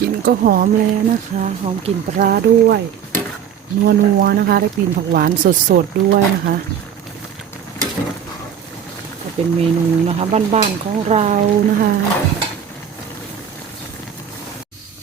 กลิ่นก็หอมแล้วนะคะ หอมกลิ่นปลาด้วยนัวนัวนะคะ ได้กลิ่นผักหวานสดๆด้วยนะคะก็เป็นเมนูนะคะบ้านๆของเรานะคะ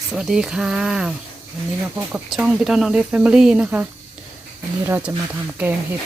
สวัสดีค่ะ วันนี้มาพบกับช่องพี่ต้นน้องเดฟแฟมิลี่นะคะ วันนี้เราจะมาทำแกงเห็ด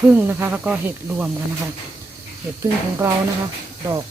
พึ่งนะคะ แล้วก็เห็ดรวมกันนะคะ เห็ดพึ่งของเรานะคะ ดอก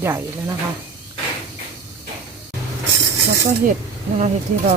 ใหญ่เลยนะคะ แล้วก็เห็ดนะคะเห็ดที่เรา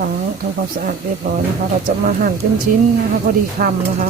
ล้างทำความสะอาดเรียบร้อยนะคะ เราจะมาหั่นเป็นชิ้นนะคะพอดีคำนะคะ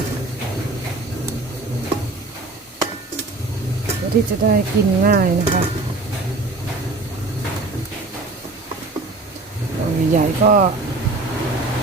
เพื่อที่จะได้กินง่ายนะคะดอกใหญ่ก็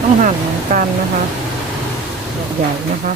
ต้องหั่นเหมือนกันนะคะใหญ่นะคะ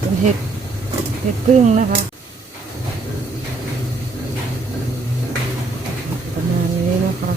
เป็นเห็ดเห็ดพึ่งนะคะมาณนี้นะคะ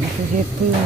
นี่ เพึ่ง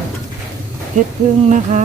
เห็ดพึ่งนะคะ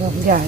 ดอกใหญ่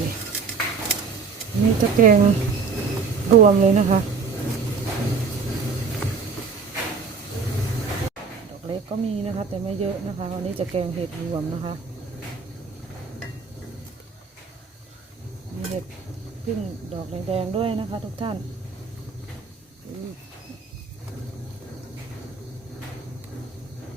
นี่จะแกงรวมเลยนะคะ ดอกเล็กก็มีนะคะ แต่ไม่เยอะนะคะวันนี้จะแกงเห็ดรวมนะคะมีเห็ดพึ่งดอกแดงๆด้วยนะคะ ทุกท่าน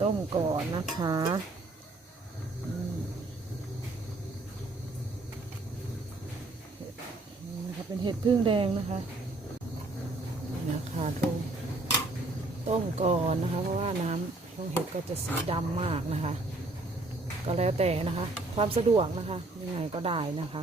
ต้มก่อนนะคะอืมนี่นะคะ เห็ดพึ่งแดงนะคะนะคะต้มต้มก่อนนะคะ เพราะว่าน้ำของเห็ดก็จะสีดำมากนะคะ ก็แล้วแต่นะคะ ความสะดวกนะคะยังไงก็ได้นะคะ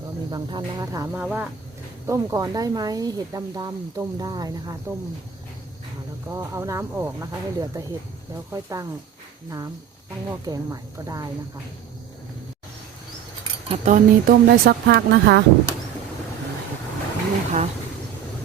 ก็มีบางท่านนะคะถามมาว่า ต้มก่อนได้ไหมเห็ดดำๆต้มได้นะคะ ต้มแล้วก็เอาน้ำออกนะคะ ให้เหลือแต่เห็ดแล้วค่อยตั้งน้ำตั้งหม้อแกงใหม่ก็ได้นะคะ ค่ะตอนนี้ต้มได้สักพักนะคะนี่นะคะ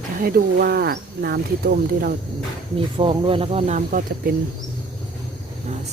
จะให้ดูว่าน้ำที่ต้มที่เรามีฟองด้วยแล้วก็น้ำก็จะเป็น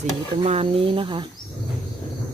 สีประมาณนี้นะคะ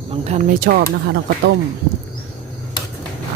บางท่านไม่ชอบนะคะ เราก็ต้มอ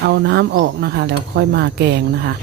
เอาน้ำออกนะคะ แล้วค่อยมาแกงนะคะ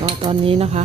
ก็ตอนนี้นะคะ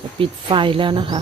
จะปิดไฟแล้วนะคะ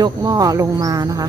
ยกหม้อลงมานะคะ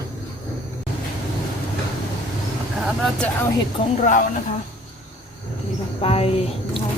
เราจะเอาเห็ดของเรานะคะทีลงไปนะคะ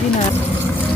ที่ไหน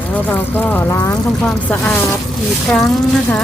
แล้วเราก็ล้างทำความสะอาดอีกครั้งนะคะ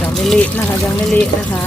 ยังไม่เละนะคะยังไม่เละนะคะ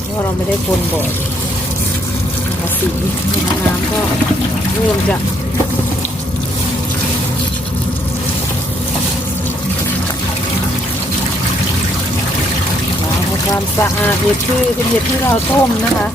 เพราะว่าเราไม่ได้คนบ่อยนะคะสีนะคะน้ำก็เริ่มจะ ล้างทำความ สะอาดเห็ดที่เป็นเห็ดที่เราต้มนะคะ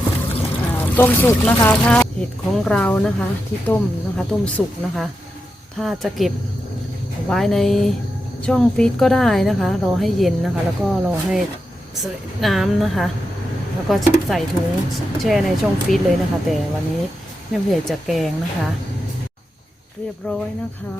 ต้มสุกนะคะถ้าเห็ดของเรานะคะที่ต้มนะคะต้มสุกนะคะ ถ้าจะเก็บไว้ในช่องฟรีซก็ได้นะคะรอให้เย็นนะคะ แล้วก็รอให้สน้ำนะคะ แล้วก็ใส่ถุงแช่ในช่องฟรีซเลยนะคะ แต่วันนี้แม่เพียจะแกงนะคะ เรียบร้อยนะคะ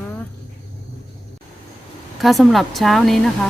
ค่ะสำหรับเช้านี้นะคะ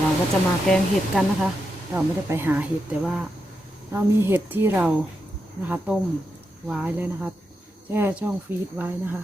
เราก็จะมาแกงเห็ดกันนะคะ เราไม่ได้ไปหาเห็ดแต่ว่า เรามีเห็ดที่เรานะคะ ต้มไว้เลยนะคะแช่ช่องฟรีซไว้นะคะ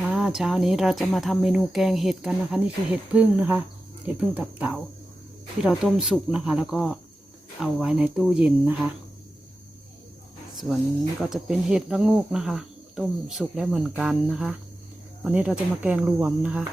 ค่ะเช้านี้เราจะมาทำเมนูแกงเห็ดกันนะคะ นี่คือเห็ดพึ่งนะคะ เห็ดพึ่งตับเต่า ที่เราต้มสุกนะคะ แล้วก็เอาไว้ในตู้เย็นนะคะ ส่วนนี้ก็จะเป็นเห็ดระงูกนะคะ ต้มสุกแล้วเหมือนกันนะคะ วันนี้เราจะมาแกงรวมนะคะ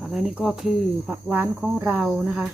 ค่ะแล้วนี่ก็คือผักหวานของเรานะคะ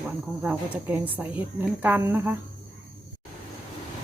หวานของเราก็จะแกงใส่เห็ดเหมือนกันนะคะ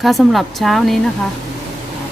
ค่ะสำหรับเช้านี้นะคะ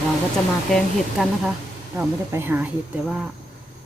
เราก็จะมาแกงเห็ดกันนะคะ เราไม่ได้ไปหาเห็ดแต่ว่า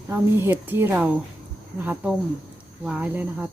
เรามีเห็ดที่เรานะคะ ต้มไว้เลยนะคะ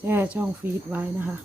แช่ช่องฟรีซไว้นะคะ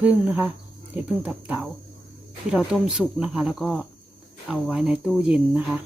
พึ่งนะคะเห็ดพึ่งตับเต่าที่เราต้มสุกนะคะ แล้วก็เอาไว้ในตู้เย็นนะคะ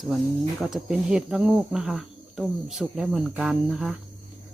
ส่วนนี้ก็จะเป็นเห็ดระงูกนะคะ ต้มสุกแล้วเหมือนกันนะคะ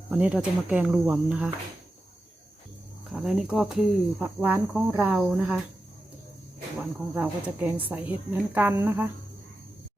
วันนี้เราจะมาแกงรวมนะคะ ค่ะแล้วนี่ก็คือผักหวานของเรานะคะหวานของเราก็จะแกงใส่เห็ดเหมือนกันนะคะ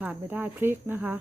ขาดไม่ได้พริกนะคะ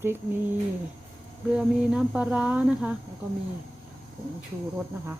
พริกมีเกลือมีน้ำปลาร้านะคะ แล้วก็มีผงชูรสนะคะ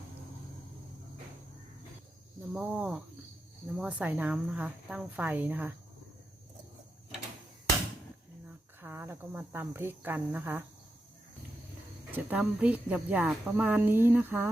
น้ำหม้อน้ำหม้อใส่น้ำนะคะ ตั้งไฟนะคะนะคะ แล้วก็มาตำพริกกันนะคะ จะตำพริกหยาบๆประมาณนี้นะคะ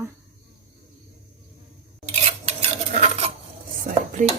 ใส่พริก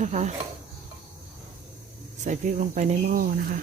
นะคะ ใส่พริกลงไปในหม้อนะคะ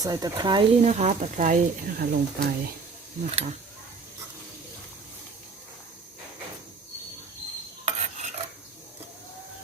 ใส่ตะไคร้นะคะ ตะไคร้นะคะลงไปนะคะ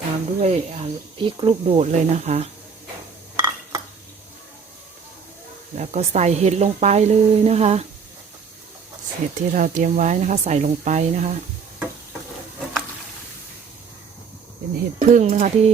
ตามด้วยพริกลูกโดดเลยนะคะ แล้วก็ใส่เห็ดลงไปเลยนะคะเห็ดที่เราเตรียมไว้นะคะ ใส่ลงไปนะคะ เป็นเห็ดพึ่งนะคะที่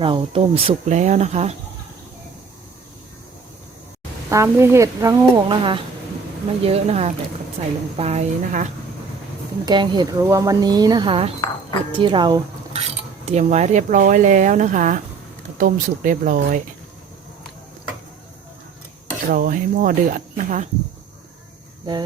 เราต้มสุกแล้วนะคะ ตามด้วยเห็ดระโงกนะคะไม่เยอะนะคะแต่ใส่ลงไปนะคะเป็นแกงเห็ดรวมวันนี้นะคะเห็ดที่เราเตรียมไว้เรียบร้อยแล้วนะคะก็ต้มสุกเรียบร้อยรอให้หม้อเดือดนะคะ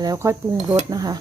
แล้วค่อยปรุงรสนะคะ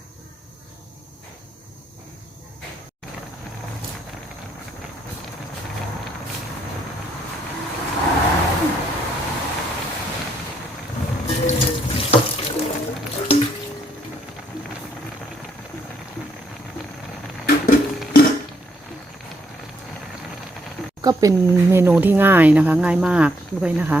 ก็เป็นเมนูที่ง่ายนะคะ ง่ายมากด้วยนะคะ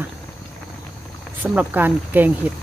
สำหรับการแกงเห็ด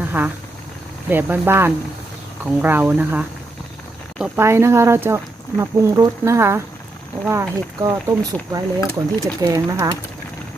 นะคะ แบบบ้านๆของเรานะคะ ต่อไปนะคะเราจะมาปรุงรสนะคะ เพราะว่าเห็ดก็ต้มสุกไว้แล้วก่อนที่จะแกงนะคะ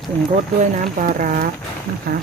ปรุงรสด้วยน้ำปลาร้านะคะ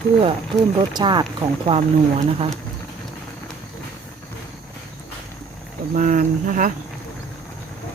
เพื่อเพิ่มรสชาติของความนัวนะคะ ประมาณนะคะ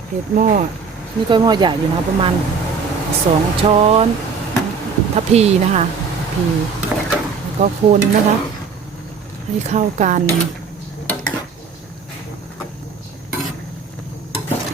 เห็ดหม้อ นี่ก็หม้อใหญ่อยู่นะคะประมาณสองช้อนทัพพีนะคะพีก็คนนะคะ ให้เข้ากัน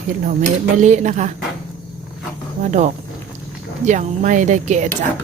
เห็ดเราไม่ไม่เละนะคะ ว่าดอกยังไม่ได้แก่จัด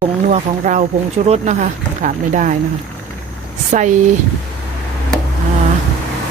ผงนัวของเราผงชูรสนะคะ ขาดไม่ได้นะคะ ใส่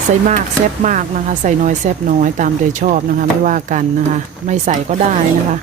ใส่มากแซบมากนะคะ ใส่น้อยแซบน้อยตามใจชอบนะคะ ไม่ว่ากันนะคะ ไม่ใส่ก็ได้นะคะ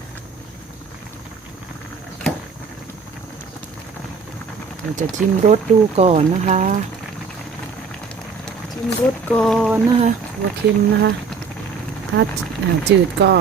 เราจะชิมรสดูก่อนนะคะ ชิมรสก่อนนะคะว่าเค็มนะคะ ถ้าอ่าจืดก็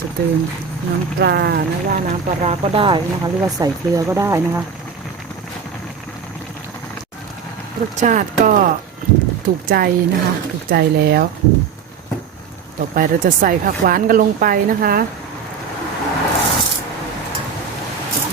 จะเติมน้ำปลานะว่าน้ำปลาร้าก็ได้นะคะ หรือว่าใส่เกลือก็ได้นะคะรสชาติก็ ถูกใจนะคะ ถูกใจแล้ว ต่อไปเราจะใส่ผักหวานกันลงไปนะคะ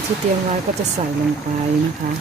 ที่เตรียมไว้ก็จะใส่ลงไปนะคะ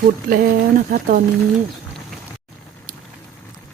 ผุดๆแล้วนะคะ ตอนนี้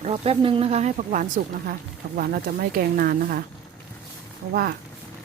รอแป๊บนึงนะคะ ให้ผักหวานสุกนะคะ ผักหวานเราจะไม่แกงนานนะคะ เพราะว่า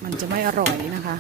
มันจะไม่อร่อยนะคะ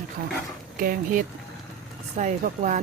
นะคะ แกงเห็ดใส่ผักหวาน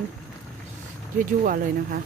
ยั่วๆเลยนะคะ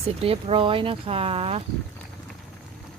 เสร็จเรียบร้อยนะคะ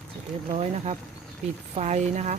เสร็จเรียบร้อยนะครับ ปิดไฟนะคะ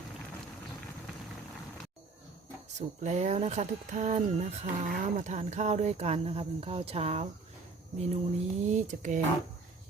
สุกแล้วนะคะทุกท่านนะคะมาทานข้าวด้วยกันนะคะเป็นข้าวเช้า เมนูนี้จะแกง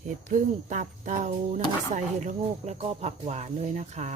เห็ดพึ่งตับเตานะคะใส่เห็ดระโงกแล้วก็ผักหวานด้วยนะคะ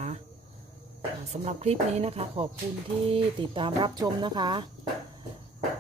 สำหรับคลิปนี้นะคะ ขอบคุณที่ติดตามรับชมนะคะ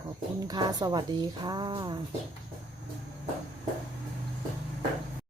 ขอบคุณค่ะ สวัสดีค่ะ